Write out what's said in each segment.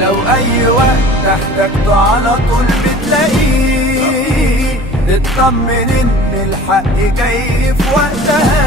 وأي وقت احتجته على طول بتلاقيه. تطمن إن الحق جاي في وقتها.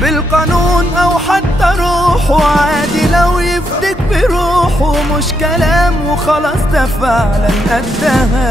بالقانون أو حتى روحه عادي لو يفدك بروحه مش كلام وخلاص ده فعلا قدها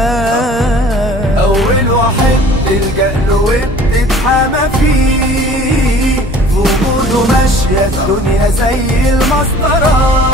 أول واحد تلجأ له وبتتحامى فيه. في وجوده ماشية الدنيا زي المسطرة. تعرف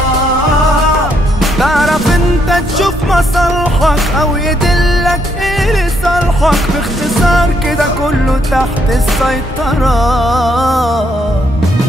تشوف مصالحك أو يدلك إيه لصالحك باختصار كده كله تحت السيطرة.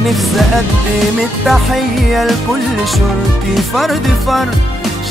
نفسي أقدم التحية لكل شرطي فرد فرد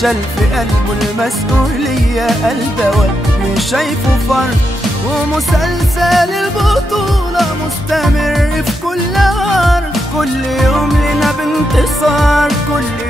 شال في قلبه المسؤولية قلب مش شايفه فرد. ومسلسل البطولة مستمر في كل أرض كل يوم لنا بانتصار كل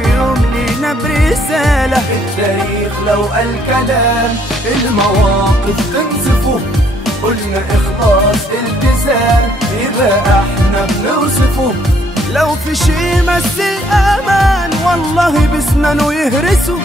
برسالة التاريخ لو قال كلام المواقف تنصفه قلنا إخلاص التزام يبقى إحنا بنوصفه. لو في شي مثل أمان والله بسنانه يهرسه.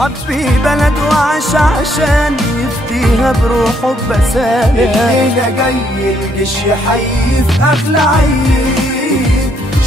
حبي بلد وعاش عشان يفديها بروحه بسالة الليلة جاي الجيش يحيي في أغلى عيد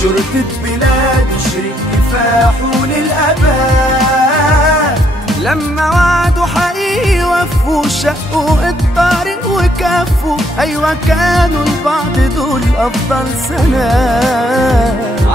شرطة بلاد شريك كفاحه للأبد لما وعدوا حقيقي وفوا شقوا الطريق وكفوا أيوة كانوا البعض دول أفضل سنة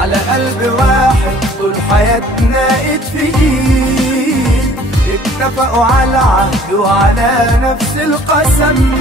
على قلب واحد طول حياتنا اتفقين. اتفقوا على عهد وعلى نفس القسم.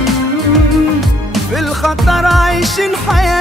في الخطر عايشين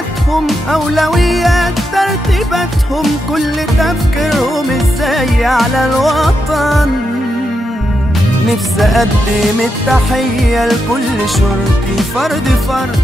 حياتهم أولويات ترتيباتهم كل تفكيرهم إزاي على الوطن. نفسي أقدم التحية لكل شرطي فرد فرد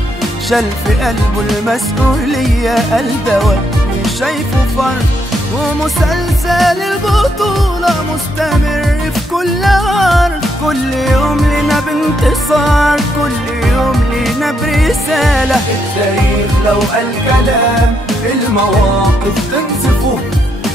شال في قلبه المسؤولية قلب مش شايفه فرد. ومسلسل البطولة مستمر في كل أرض كل يوم لنا بانتصار كل يوم لنا برسالة. التاريخ لو قال كلام المواقف تنصفه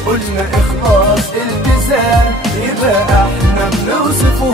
قلنا إخلاص التزام يبقى إحنا بنوصفه.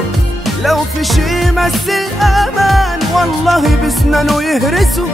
لو في شي مثل أمان والله بسنانه يهرسه.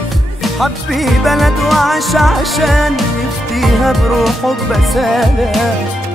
حبي بلد وعاش عشان يفديها بروحه بسالة